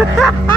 Ha ha!